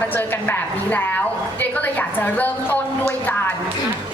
มาเจอกันแบบนี้แล้วเดก็เลยอยากจะเริ่มต้นด้วยการ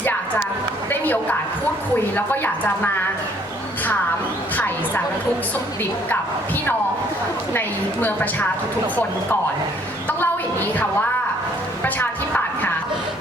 อยากจะได้มีโอกาสพูดคุย แล้วก็อยากจะมาถามไถ่สารทุกข์สุขดิบกับพี่น้องในเมืองประชาทุกๆคนก่อน ต้องเล่าอย่างนี้ค่ะว่าประชาธิปัตย์ค่ะ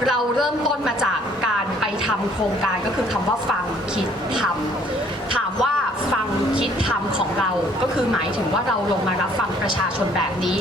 เราเริ่มต้นมาจากการไปทำโครงการก็คือคำว่าฟังคิดทำิดทำของเรา ก็คือหมายถึงว่าเราลงมารับฟังประชาชนแบบนี้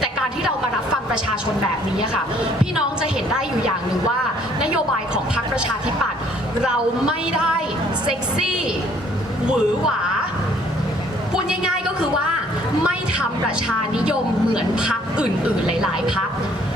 แต่การที่เรามารับฟังประชาชนแบบนี้ค่ะ พี่น้องจะเห็นได้อยู่อย่างหนึ่งว่า นโยบายของพรรคประชาธิปัตย์เราไม่ได้เซ็กซี่หวือหวาพูดง่ายๆก็คือว่าไม่ทำประชานิยมเหมือนพักอื่นๆ หลายๆพักเพราะว่า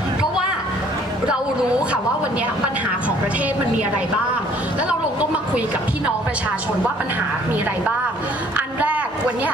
เรารู้ค่ะว่าวันนี้ปัญหาของประเทศมันมีอะไรบ้าง แล้วเราลงก็มาคุยกับพี่น้องประชาชนว่าปัญหามีอะไรบ้าง อันแรกวันนี้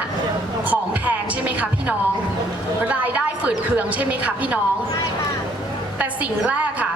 ของแพงใช่ไหมคะพี่น้อง รายได้ฝืดเคืองใช่ไหมคะพี่น้อง แต่สิ่งแรกค่ะ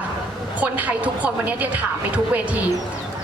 คนไทยทุกคนวันนี้เดียถามไปทุกเวที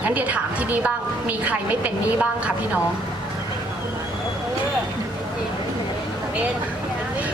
งั้นเดียถามที่นี่บ้าง มีใครไม่เป็นหนี้บ้างคะพี่น้อง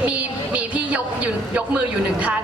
มี มีพี่ยกยู่ยกมืออยู่หนึ่งท่าน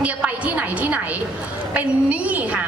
เดียไปที่ไหนที่ไหน เป็นหนี้ค่ะ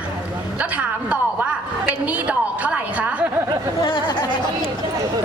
แล้วถามต่อว่าเป็นหนี้ดอกเท่าไหร่คะ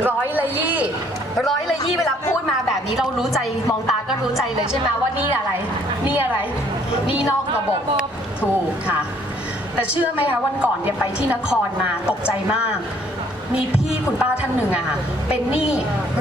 ร้อยละยี่ ร้อยละยี่เวลาพูดมาแบบนี้เรารู้ใจมองตาก็รู้ใจเลยใช่ไหมว่านี่อะไร นี่อะไร นี่นอกระบบถูกค่ะ แต่เชื่อไหมคะวันก่อนเดียไปที่นครมาตกใจมากมีพี่คุณป้าท่านหนึ่งอะค่ะ เป็นหนี้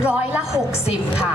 ร้อยละหกสิบค่ะ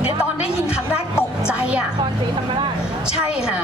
เดี๋ยวตอนได้ยิน ครั้งแรกตกใจอะคอนศรีธรรมราชใช่ค่ะ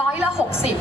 ร้อยละหกสิบ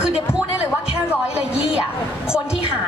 คือเดี๋ยวพูดได้เลยว่าแค่ร้อยละยี่อะคนที่หา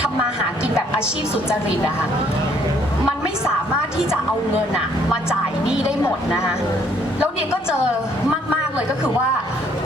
ทำมาหากินแบบอาชีพสุจริตอะค่ะมันไม่สามารถที่จะเอาเงินอะมาจ่ายหนี้ได้หมดนะคะแล้วเดียก็เจอมาก ๆ เลยก็คือว่า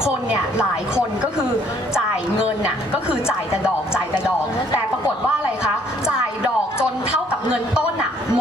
คนเนี่ยหลายคนก็คือจ่ายเงินน่ะก็คือจ่ายแต่ดอกจ่ายแต่ดอก แต่ปรากฏว่า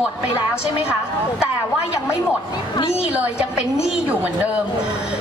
ดไปแล้วใช่ไหมคะ แต่ว่ายังไม่หมดหนี้เลยยังเป็นหนี้อยู่เหมือนเดิม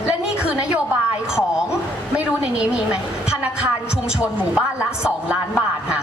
และนี่คือนโยบายของไม่รู้ในนี้มีไหมธนาคารชุมชนหมู่บ้านละ 2 ล้านบาทค่ะ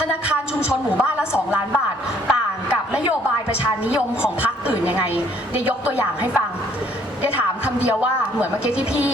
ธนาคารชุมชนหมู่บ้านละ 2 ล้านบาท ต่างกับนโยบายประชานิยมของพรรคอื่นยังไงเดี๋ยวยกตัวอย่างให้ฟังเดี๋ยวถามคำเดียวว่าเหมือนเมื่อกี้ที่พี่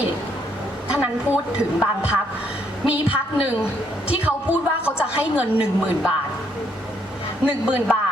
ท่านนั้นพูดถึงบางพัก มีพักหนึ่งที่เขาพูดว่าเขาจะให้เงิน 10,000 บาท 10,000 บาท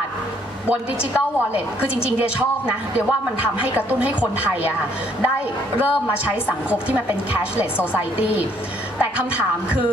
บนดิจิ t a ลวอลเล็ตคือจริงๆเดียชอบนะ เดียว่ามันทำให้กระตุ้นให้คนไทยอะค่ะได้เริ่มมาใช้สังคมที่มันเป็น cashless society แต่คำถามคือ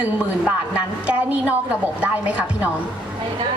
10,000 บาทนั้นแก้หนี้นอกระบบได้ไหมคะพี่น้อง ไม่ได้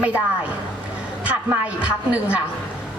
ไม่ได้ ถัดมาอีกพักหนึ่งค่ะ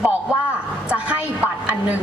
บอกว่าจะให้บัตรอันหนึง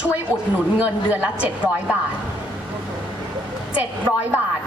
ช่วยอุดหนุนเงินเดือนละ 700 บาท 700 บาท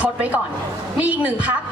ทดไว้ก่อน มีอีกหนึ่งพัก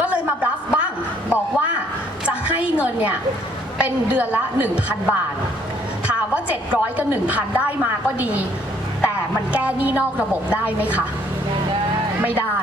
ก็เลยมาบลัฟบ้าง บอกว่าจะให้เงินเนี่ยเป็นเดือนละ 1,000 บาท ถามว่า 700 กับ 1,000 ได้มาก็ดี แต่มันแก้หนี้นอกระบบได้ไหมคะไม่ได้ไม่ได้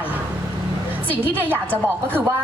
สิ่งที่เดียอยากจะบอกก็คือว่า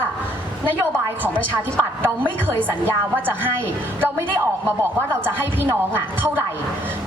นโยบายของประชาธิปัตย์เราไม่เคยสัญญาว่าจะให้ เราไม่ได้ออกมาบอกว่าเราจะให้พี่น้องอะเท่าไหร่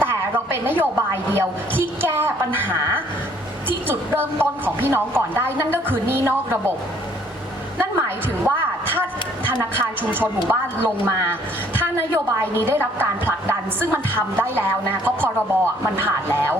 แต่เราเป็นนโยบายเดียวที่แก้ปัญหาที่จุดเริ่มต้นของพี่น้องก่อนได้ นั่นก็คือหนี้นอกระบบ นั่นหมายถึงว่าถ้าธนาคารชุมชนหมู่บ้านลงมา ถ้านโยบายนี้ได้รับการผลักดัน ซึ่งมันทำได้แล้วนะเพราะพรบมันผ่านแล้ว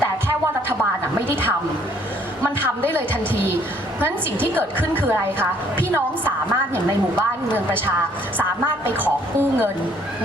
แต่แค่ว่ารัฐบาลอะไม่ได้ทำมันทำได้เลยทันทีเพราะฉะนั้นสิ่งที่เกิดขึ้นคืออะไรคะพี่น้องสามารถอย่างในหมู่บ้านเมืองประชา สามารถไปขอกู้เงิน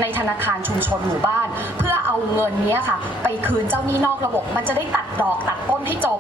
ในธนาคารชุมชนหมู่บ้าน เพื่อเอาเงินนี้ค่ะ ไปคืนเจ้าหนี้นอกระบบ มันจะได้ตัดดอกตัดต้นให้จบ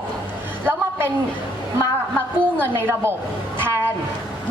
แล้วมาเป็นมามากู้เงินในระบบแทน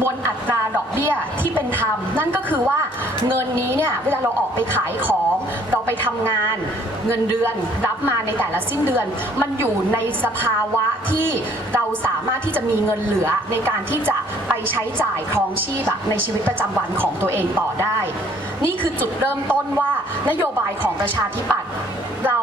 บนอัตราดอกเบี้ยที่เป็นธรรม นั่นก็คือว่าเงินนี้เนี่ยเวลาเราออกไปขายของเราไปทำงานเงินเดือนรับมาในแต่ละสิ้นเดือน มันอยู่ในสภาวะที่เราสามารถที่จะมีเงินเหลือในการที่จะไปใช้จ่ายครองชีพอะในชีวิตประจำวันของตัวเองต่อได้ นี่คือจุดเริ่มต้นว่านโยบายของประชาธิปัตย์เรา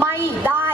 ไม่ ได้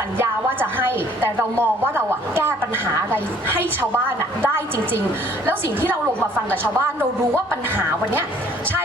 สัญญาว่าจะให้ แต่เรามองว่าเราอะแก้ปัญหาอะไรให้ชาวบ้านอะได้จริง ๆ แล้วสิ่งที่เราลงมาฟังกับชาวบ้านเรารู้ว่าปัญหาวันเนี้ยใช่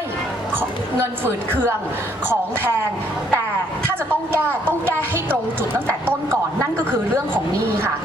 เงินฝืดเคืองของแพง แต่ถ้าจะต้องแก้ต้องแก้ให้ตรงจุดตั้งแต่ต้นก่อนนั่นก็คือเรื่องของหนี้ค่ะ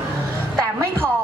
แต่ไม่พอ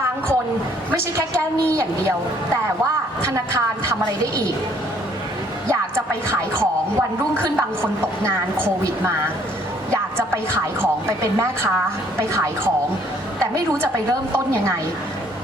บางคนไม่ใช่แค่แก้หนี้อย่างเดียว แต่ว่าธนาคารทำอะไรได้อีกอยากจะไปขายของวันรุ่งขึ้นบางคนตกงานโควิดมา ไปขายของไปเป็นแม่ค้าไปขายของ แต่ไม่รู้จะไปเริ่มต้นยังไง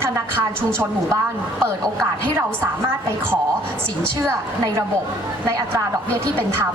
ธนาคารชุมชนหมู่บ้าน เปิดโอกาสให้เราสามารถไปขอสินเชื่อในระบบ ในอัตราดอกเบี้ยที่เป็นธรรม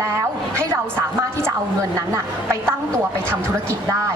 แล้วให้เราสามารถที่จะเอาเงินนั้นอะไปตั้งตัวไปทำธุรกิจได้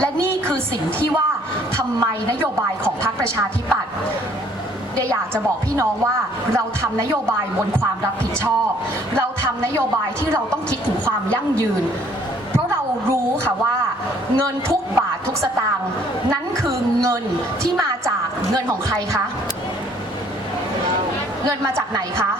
และนี่คือสิ่งที่ว่าทำไมนโยบายของพรรคประชาธิปัตย์ เดยอยากจะบอกพี่น้องว่าเราทำนโยบายบนความรับผิดชอบ เราทำนโยบายที่เราต้องคิดถึงความยั่งยืน เพราะเรารู้ค่ะว่าเงินทุกบาททุกสตางค์นั้นคือเงินที่มาจากเงินของใครคะเงินมาจากไหนคะ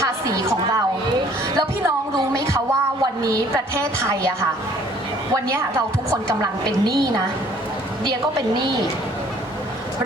ภาษีของเรา แล้วพี่น้องรู้ไหมคะว่าวันนี้ประเทศไทยอะค่ะ วันนี้เราทุกคนกำลังเป็นหนี้นะ เดียก็เป็นหนี้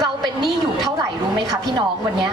เราเป็นหนี้อยู่เท่าไหร่รู้ไหมคะพี่น้องวันเนี้ย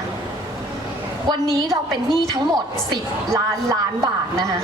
วันนี้เราเป็นหนี้ทั้งหมด 10 ล้านล้านบาทนะคะ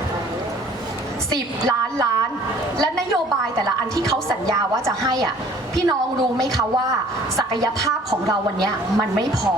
10 ล้านล้าน และนโยบายแต่ละอันที่เขาสัญญาว่าจะให้อะพี่น้องรู้ไหมคะว่า ศักยภาพของเราวันนี้มันไม่พอ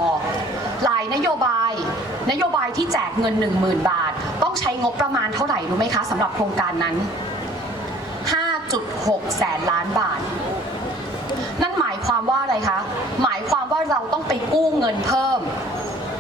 หลายนโยบาย นโยบายที่แจกเงิน 10,000 บาท ต้องใช้งบประมาณเท่าไหร่รู้ไหมคะสำหรับโครงการนั้น 5.6 แสนล้านบาท นั่นหมายความว่าอะไรคะหมาย ว่าเราต้องไปกู้เงินเพิ่ม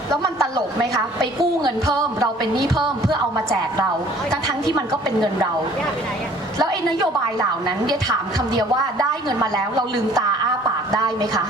แล้วมันตลกไหมคะ ไปกู้เงินเพิ่ม เราเป็นหนี้เพิ่มเพื่อเอามาแจกเรา ทั้งทั้งที่มันก็เป็นเงินเรา แล้วไอ้นโยบายเหล่านั้นเดี๋ยวถามคำเดียวว่าได้เงินมาแล้ว เราลืมตาอ้าปากได้ไหมคะ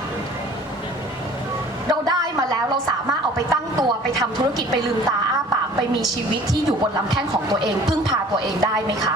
เราได้มาแล้วเราสามารถเอาไปตั้งตัวไปทำธุรกิจไปลืมตาอ้าปากไปมีชีวิตที่อยู่บนลำแข้งของตัวเอง พึ่งพาตัวเองได้ไหมคะ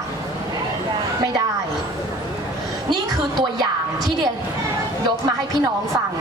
ไม่ได้ นี่คือตัวอย่างที่เดีย ยกมาให้พี่น้องฟัง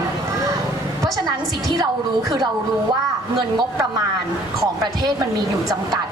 เพราะฉะนั้นสิ่งที่เรารู้คือเรารู้ว่าเงินงบประมาณของประเทศมันมีอยู่จำกัด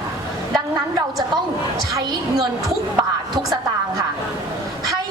ดังนั้นเราจะต้องใช้เงินทุกบาททุกสตางค์ค่ะ ให้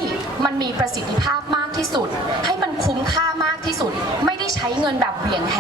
มันมีประสิทธิภาพมากที่สุด ให้มันคุ้มค่ามากที่สุด ไม่ได้ใช้เงินแบบเหวี่ยงแห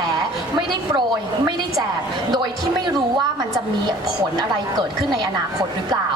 ไม่ได้โปรย ไม่ได้แจก โดยที่ไม่รู้ว่ามันจะมีผลอะไรเกิดขึ้นในอนาคตหรือเปล่า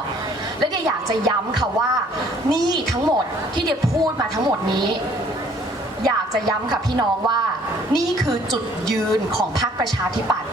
และเดียอยากจะย้ำค่ะว่า นี่ทั้งหมดที่เดียพูดมาทั้งหมดนี้ อยากจะย้ำค่ะพี่น้องว่า นี่คือจุดยืนของพรรคประชาธิปัตย์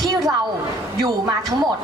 ที่เราอยู่มาทั้งหมด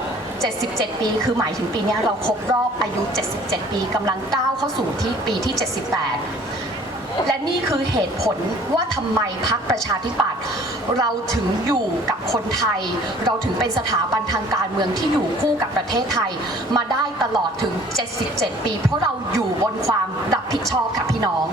77 ปี คือหมายถึงปีนี้เราครบรอบอายุ 77 ปีกำลังก้าวเข้าสู่ที่ปีที่ 78 และนี่คือเหตุผลว่าทำไมพรรคประชาธิปัตย์เราถึงอยู่กับคนไทย เราถึงเป็นสถาบันทางการเมืองที่อยู่คู่กับประเทศไทย มาได้ตลอดถึง 77 ปี เพราะเราอยู่บนความรับผิดชอบค่ะพี่น้อง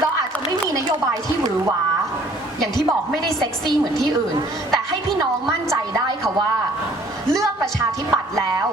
เราอาจจะไม่มีนโย บายที่หวือหวา อย่างที่บอกไม่ได้เซ็กซี่เหมือนที่อื่น แต่ให้พี่น้องมั่นใจได้ค่ะว่า เลือกประชาธิปัตย์แล้ว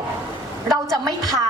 เราจะไม่พา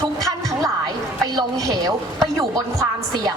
ทุกท่านทั้งหลายไปลงเหว ไปอยู่บนความเสี่ยง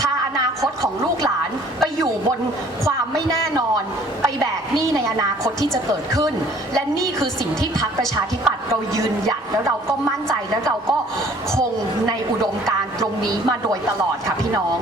พาอนาคตของลูกหลานไปอยู่บนความไม่แน่นอน ไปแบกหนี้ในอนาคตที่จะเกิดขึ้น และนี่คือสิ่งที่พรรคประชาธิปัตย์เรายืนหยัดแล้วเราก็มั่นใจแล้วเราก็คงในอุดมการณ์ตรงนี้มาโดยตลอดค่ะพี่น้อง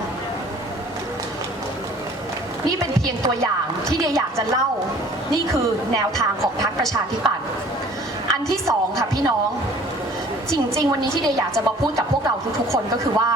นี่เป็นเพียงตัวอย่างที่เดียอยากจะเล่า นี่คือแนวทางของพรรคประชาธิปัตย์ อันที่สองค่ะพี่น้อง จริง ๆ วันนี้ที่เดียอยากจะมาพูดกับพวกเราทุกๆ คนก็คือว่า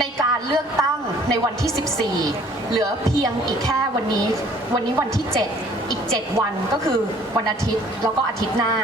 ในการเลือกตั้งในวันที่ 14 เหลือเพียงอีกแค่วันนี้ วันนี้วันที่ 7 อีก 7 วันก็คือวันอาทิตย์แล้วก็อาทิตย์หน้า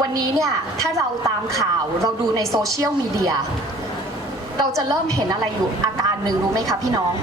วันนี้เนี่ยถ้าเราตามข่าวเราดูในโซเชียลมีเดียเราจะเริ่มเห็นอะไรอยู่อาการหนึ่งรู้ไหมคะพี่น้อง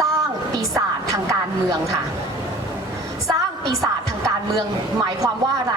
สร้างปีศาจทางการเมืองค่ะ สร้างปีศาจทางการเมือง หมายความว่าอะไร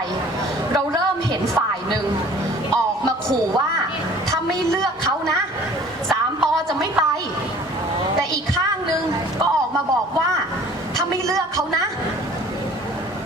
เราเริ่มเห็นฝ่ายหนึ่งออกมาขู่ว่าถ้าไม่เลือกเขานะสามปอจะไม่ไป แต่อีกข้างหนึ่งก็ออกมาบอกว่าถ้าไม่เลือกเขานะ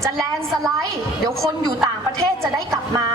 จะแลนสไลด์เดี๋ยวคนอยู่ต่างประเทศจะได้กลับมา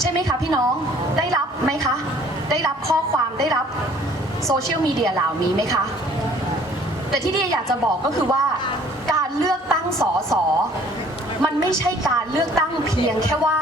ใช่ไหมคะพี่น้องได้รับไหมคะ ได้รับข้อความได้รับ โซเชียลมีเดียเหล่านี้ไหมคะ แต่ที่เดียอยากจะบอกก็คือว่าการเลือกตั้งสอสอมันไม่ใช่การเลือกตั้งเพียงแค่ว่า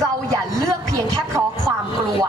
เราอย่าเลือกเพียงแค่เพราะความกลัว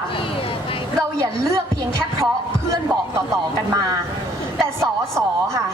เราอย่าเลือกเพียงแค่เพราะเพื่อนบอกต่อๆกันมา แต่สอสอค่ะ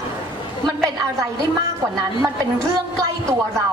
มันเป็นอะไรได้มากกว่านั้น มันเป็นเรื่องใกล้ตัวเรา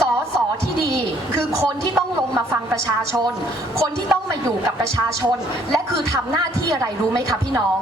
สอสอที่ดีคือคนที่ต้องลงมาฟังประชาชน คนที่ต้องมาอยู่กับประชาชน และคือทำหน้าที่อะไรรู้ไหมคะพี่น้อง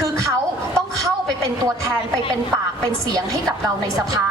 คือเขาต้องเข้าไปเป็นตัวแทนไปเป็นปากเป็นเสียงให้กับเราในสภา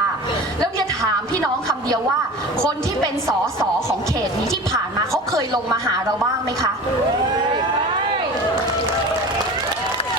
แล้วเดียถามพี่น้องคำเดียวว่า คนที่เป็นสอสอของเขตนี้ที่ผ่านมาเขาเคยลงมาหาเราบ้างไหมคะ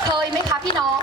เคยไหมคะพี่น้อง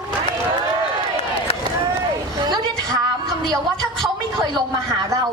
แล้วเดียถามคำเดียวว่าถ้าเขาไม่เคยลงมาหาเรา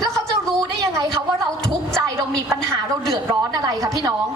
แล้วเขาจะรู้ได้ยังไงคะว่าเราทุกข์ใจเรา มีปัญหาเราเดือดร้อนอะไรคะพี่น้อง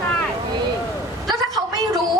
ใช่ แล้วถ้าเขาไม่รู้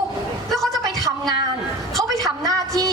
แล้วเขาจะไปทำงาน เขาไปทำหน้าที่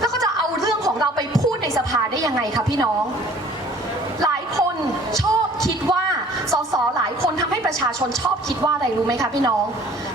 แล้วเขาจะเอาเรื่องของเราไปพูดในสภาได้ยังไงคะพี่น้อง หลายคนชอบคิดว่าสสหลายคนทำให้ประชาชนชอบคิดว่าอะไรรู้ไหมคะพี่น้อง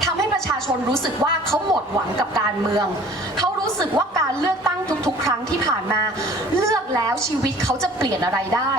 ทำให้ประชาชนรู้สึกว่าเขาหมดหวังกับการเมือง เขารู้สึกว่าการเลือกตั้งทุก ๆ ครั้งที่ผ่านมา เลือกแล้วชีวิตเขาจะเปลี่ยนอะไรได้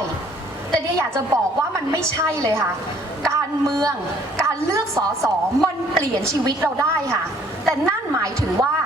แต่เนี่ยอยากจะบอกว่ามันไม่ใช่เลยค่ะ การเมืองการเลือกสอสอมันเปลี่ยนชีวิตเราได้ค่ะ แต่นั่นหมายถึงว่า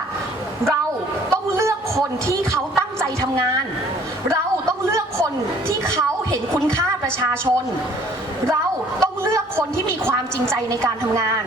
เราต้องเลือกคนที่เขาตั้งใจทำงาน เราต้องเลือกคนที่เขาเห็นคุณค่าประชาชน เราต้องเลือกคนที่มีความจริงใจในการทำงาน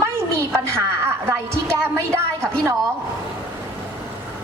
ไม่มีปัญหาอะไรที่แก้ไม่ได้ค่ะพี่น้อง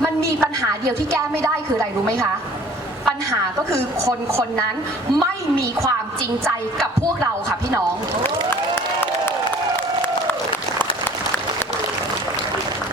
มันมีปัญหาเดียวที่แก้ไม่ได้คืออะไรรู้ไหมคะ ปัญหาก็คือคนคนนั้นไม่มีความจริงใจกับพวกเราค่ะพี่น้อง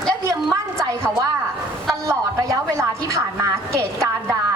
และเดียมมั่นใจค่ะว่า ตลอดระยะเวลาที่ผ่านมาเกตการดา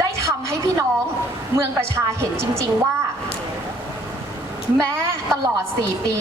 ได้ทำให้พี่น้องเมืองประชาเห็นจริง ๆว่า แม้ตลอด 4 ปี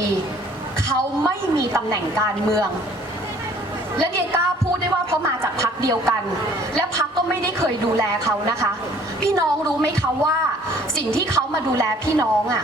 เขาไม่มีตำแหน่งการเมือง และเดียกล้าพูดได้ว่าเพราะมาจากพักเดียวกัน และพักก็ไม่ได้เคยดูแลเขานะคะ พี่น้องรู้ไหมคะว่า สิ่งที่เขามาดูแลพี่น้องอะ่ะ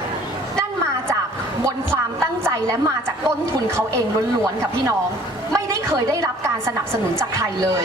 นั่นมาจากบนความตั้งใจและมาจากต้นทุนเขาเองล้วนๆค่ะพี่น้อง ไม่ได้เคยได้รับการสนับสนุนจากใครเลย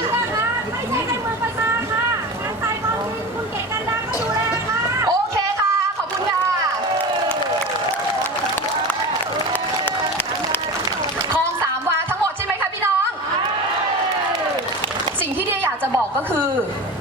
ก็คือ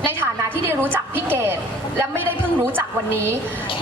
ในฐานะที่เดียรู้จักพี่เกดและไม่ได้เพิ่งรู้จักวันนี้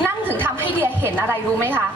นั่นถึงทำให้เดียเห็นอะไรรู้ไหมคะ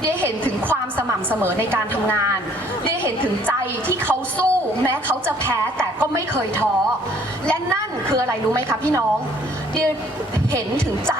เดียเห็นถึงความสม่ำเสมอในการทำงานเดียเห็นถึงใจที่เขาสู้ แม้เขาจะแพ้แต่ก็ไม่เคยท้อและนั่นคืออะไรรู้ไหมคะพี่น้องเดียเห็นถึงใจ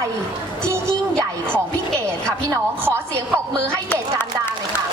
ที่ยิ่งใหญ่ของพี่เกดค่ะพี่น้องขอเสียงปรบมือให้เกดการดาเลยค่ะ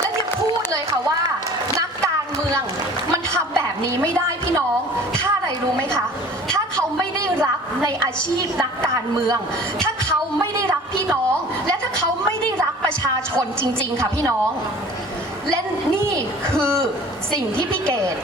และที่พูดเลยค่ะว่านักการเมืองมั บนี้ไม่ได้พี่น้อง ถ้าอะไรรู้ไหมคะ ถ้าเขาไม่ได้รักในอาชีพนักการเมือง ถ้าเขาไม่ได้รักพี่น้อง และถ้าเขาไม่ได้รักประชาชนจริง ๆ ค่ะพี่น้อง และนี่คือสิ่งที่พี่เกด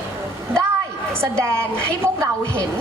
ได้แสดงให้พวกเราเห็น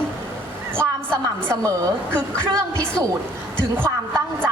ความสม่ำเสมอคือเครื่องพิสูจน์ถึงความตั้งใจ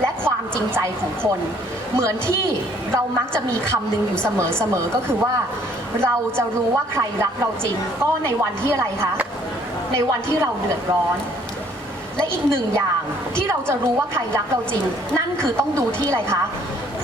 และความจริงใจของคน เหมือนที่เรามักจะมีคำหนึ่งอยู่เสมอๆก็คือว่า เราจะรู้ว่าใครรักเราจริง ก็ในวันที่อะไรคะ ในวันที่เราเดือดร้อน และอีกหนึ่งอย่างที่เราจะรู้ว่าใครรักเราจริง นั่นคือต้องดูที่อะไรคะ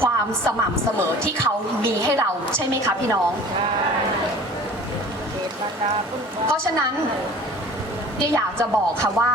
ความสม่ำเสมอที่เขามีให้เราใช่ไหมคะพี่น้องเกตบรรดาคุณเพราะฉะนั้นเดียอยากจะบอกค่ะว่า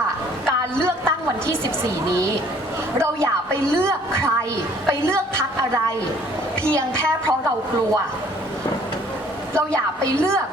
การเลือกตั้งวันที่ 14 นี้ เราอย่าไปเลือกใคร ไปเลือกพักอะไร เพียงแค่เพราะเรากลัว เราอย่าไปเลือก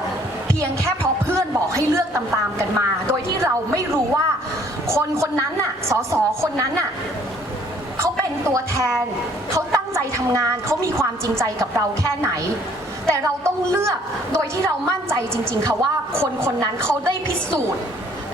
เพียงแค่เพราะเพื่อนบอกให้เลือกตามๆกันมา โดยที่เราไม่รู้ว่าคนคนนั้นน่ะสสคนนั้นน่ะเขาเป็นตัวแทน เขาตั้งใจทำงานเขามีความจริงใจกับเราแค่ไหน แต่เราต้องเลือกโดยที่เรามั่นใจจริง ๆค่ะว่าคนคนนั้นเขาได้พิสูจน์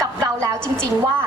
กับเราแล้วจริง ๆว่า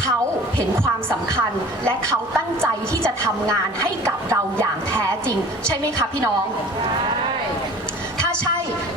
เขาเห็นความสำคัญและเขาตั้งใจที่จะทำงานให้กับเราอย่างแท้จริง ใช่ไหมคะพี่น้อง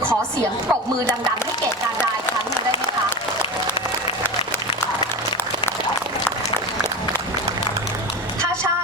ขอเสียงปรบมือดังๆ ให้เกตการดาอีกครั้งหนึงได้ไหมคะถ้าใช่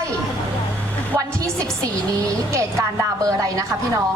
วันที่ 14 นี้เกตการดาเบอร์อะไรนะคะพี่น้อง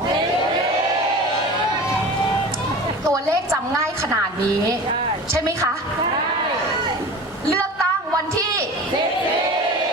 ตัวเลขจำง่ายขนาดนี้ ใช่ไหมคะ เลือกตั้งวันที่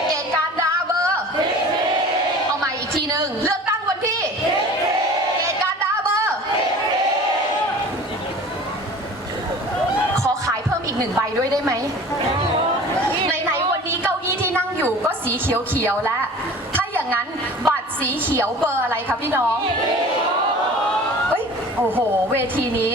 เกตการดาเบอร์ เอาใหม่อีกทีหนึ่งเลือกตั้งวันที่ เกตการดาเบอร์ ใบด้วย ได้ไหมไหนๆวันนี้เก้าอี้ที่นั่งอยู่ก็สีเขียวๆแล้ว ถ้าอย่างนั้นบัตรสีเขียวเบอร์อะไรคะพี่น้องเฮ้ยโอ้โห เวทีนี้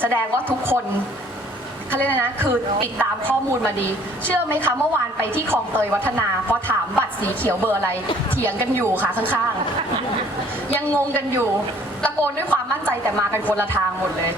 แสดงว่าทุกคนเขาเรียกนะคือติดตามข้อมูลมาดี เชื่อไหมคะเมื่อวานไปที่คลองเตยวัฒนาพอถามบัตรสีเขียวเบอร์อะไร เถียงกันอยู่ค่ะข้างๆ ยังงงกันอยู่ตะโกนด้วยความมั่นใจแต่มากันคนละทางหมดเลย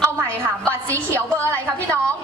เอาใหม่ค่ะ บัตรสีเขียวเบอร์อะไรคะพี่น้อง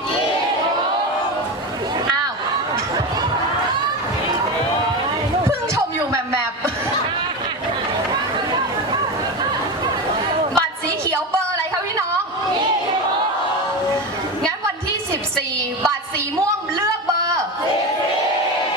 อ้าวเพิ่งชมอยู่แมบแมบบัตรสีเขียวเบอร์อะไรคะพี่น้องงั้นวันที่ 14 บัตรสีม่วงเลือกเบอร์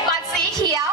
บัตรสีเขียว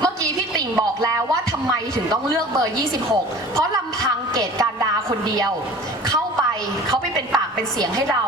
เมื่อกี้พี่ติ่งบอกแล้วว่าทำไมถึงต้องเลือกเบอร์ 26 เพราะลำพังเกตการ คนเดียว เข้าไปเขาไปเป็นปากเป็นเสียงให้เรา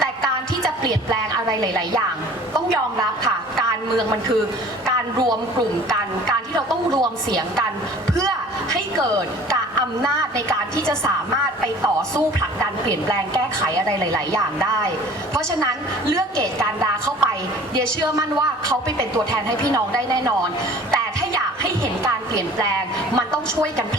แต่การที่จะเปลี่ยนแปลงอะไรหลาย ๆ อย่าง ต้องยอมรับค่ะ การเมืองมันคือการรวมกลุ่มกัน การที่เราต้องรวมเสียงกัน เพื่อให้เกิดการอำนาจในการที่จะสามารถไปต่อสู้ผลักดันเปลี่ยนแปลงแก้ไขอะไรหลาย ๆ อย่างได้ เพราะฉะนั้นเลือกเกตการดาเข้าไปเดียเชื่อมั่นว่าเขาไปเป็นตัวแทนให้พี่น้องได้แน่นอน แต่ อยากให้เห็นการเปลี่ยนแปลง มันต้องช่วยกันผ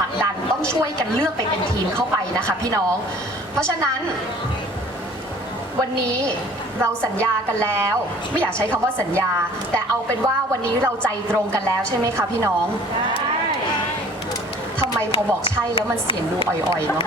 ลักดัน ต้องช่วยกันเลือกไปเป็นทีมเข้าไปนะคะพี่น้อง เพราะฉะนั้นวันนี้เราสัญญากันแล้ว ไม่อยากใช้คำว่าสัญญา แต่เอาเป็นว่าวันนี้เราใจตรงกันแล้วใช่ไหมคะพี่น้องทำไมพอบอกใช่แล้วมันเสียงดูอ่อยๆเนาะ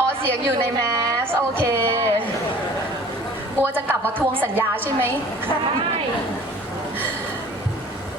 อ๋อเสียงอยู่ในแมสโอเค ลัวจะกลับมาทวงสัญญาใช่ไหมใช่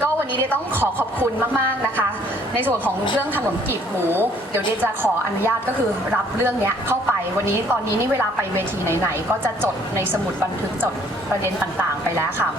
ก็วันนี้เดยต้องขอขอบคุณมากๆนะคะ ในส่วนของเรื่องขนมจีบหมู เดี๋ยวเดยจะขออนุญาตก็คือรับเรื่องเนี้ยเข้าไปวันนี้ตอนนี้นี่เวลาไปเวทีไหนๆก็จะจดในสมุดบันทึกจดประเด็นต่างๆ ไปแล้วค่ะ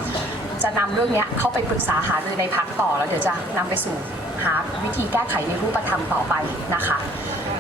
จะนำเรื่องเนี้ยเข้าไปปรึกษาหารือในพักต่อแล้วเดี๋ยวจะนำไปสู่หาวิธีแก้ไขในรูปธรรมต่อไปนะคะ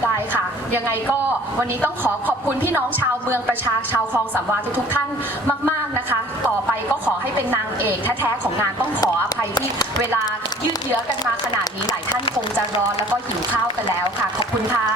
ได้ค่ะ ยังไงก็วันนี้ต้องขอขอบคุณพี่น้องชาวเมืองประชาชาวคลองสามวาทุกๆท่านมาก ๆนะคะ ต่อไปก็ขอให้เป็นนางเอกแท้ๆของงานต้องขออภัยที่เวลายืดเยื้อกันมาขนาดนี้หลายท่านคงจะร้อนแล้วก็หิวข้าวกันแล้วค่ะ ขอบคุณค่ะ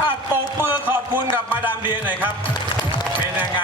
อะปรบมือขอบคุณกับมาดามเดียหน่อยครับ เป็นยังไง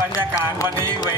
บรรยากาศวันนี้เว